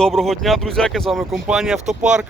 Доброго дня, друзяки! З вами компанія Автопарк.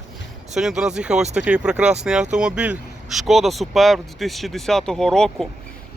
Сьогодні до нас їхав ось такий прекрасний автомобіль Шкода Суперб 2010 року.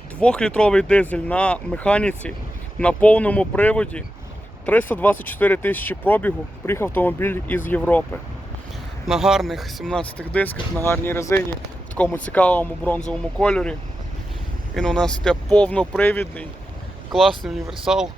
Двохлітровий дизель на механіці на повному приводі. 324 тисячі пробігу. Приїхав автомобіль із Європи. На гарних 17 дисках, на гарній резині, в такому цікавому бронзовому кольорі. Він у нас йде повнопривідний, класний універсал.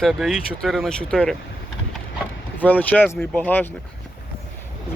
TDI 4х4. Величезний багажник.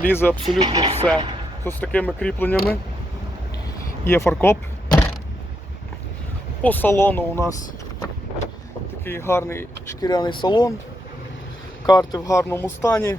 Влізе абсолютно все. З такими кріпленнями. Є фаркоп. По салону у нас такий гарний шкіряний салон. Карти в гарному стані.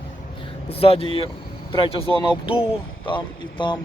Ззаді є третя зона обдуву, там і там.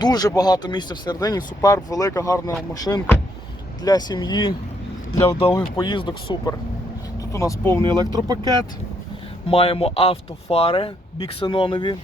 Дуже багато місця всередині, суперб, велика, гарна машинка для сім'ї, для довгих поїздок супер. Тут у нас повний електропакет. Маємо автофари біксенонові.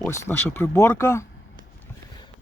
Ось наша приборка.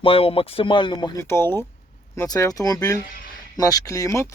Маємо максимальну магнітолу на цей автомобіль, наш клімат,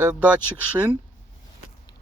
е, датчик шин.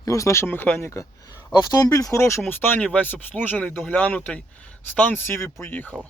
І ось наша механіка. Автомобіль в хорошому стані, весь обслужений, доглянутий. Стан сів і поїхав.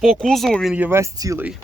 По кузову він є весь цілий.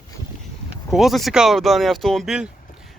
Кого зацікавив даний автомобіль,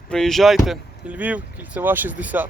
приїжджайте. Львів, кільцева 60.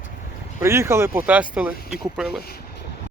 Приїхали, потестили і купили.